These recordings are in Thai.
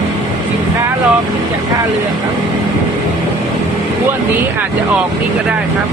นสินค้ารอขึ้นจากท่าเรือครับวันนี้อาจจะออกนี่ก็ได้ครับ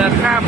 รือข้าม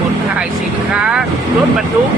ขนถ่ายสินค้ารถบรรทุก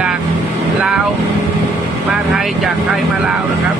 จากลาวมาไทยจากไทยมาลาวนะครับ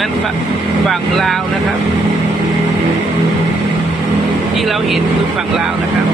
นั้นฝฝั่ง ลาวนะครับ ที่เราเห็นคือฝั่งลาวนะครับ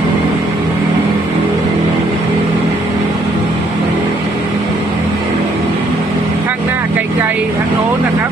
ข้างหน้าไกลๆทางโน้นนะครับ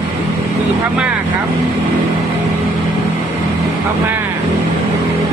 คือพม่าครับพม่า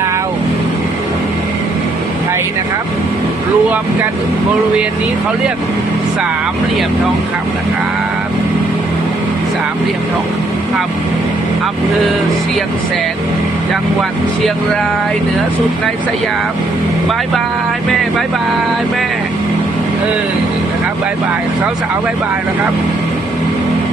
ลาวไทยนะครับ รวมกันบริเวณนี้เขาเรียกสามเหลี่ยมทองคำนะครับ สามเหลี่ยมทองคำ อำเภอเชียงแสน จังหวัดเชียงรายเหนือสุดในสยามบายบายแม่บายบายแม่ เออนะครับบายบายสาวสาวๆบายบายนะครับ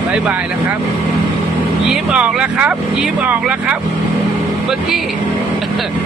บายบายนะครับ ยิ้มออกแล้วครับ ยิ้มออกแล้วครับ เมื่อกี้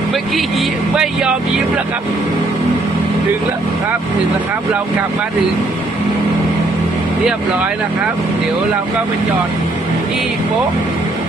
เมื่อกี้ไม่ยอมยิ้มแล้วครับ ถึงแล้วครับถึงแล้วครับ เรากลับมาถึงเรียบร้อยแล้วครับ เดี๋ยวเราก็ไปจอด ที่โป๊ะ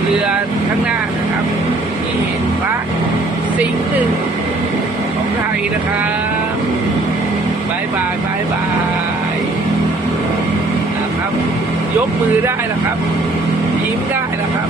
เรือข้างหน้านะครับ ที่พระสิงห์หนึ่งของไทยนะครับบายบายบายบายนะครับ ยกมือได้นะครับ ยิ้มได้นะครับ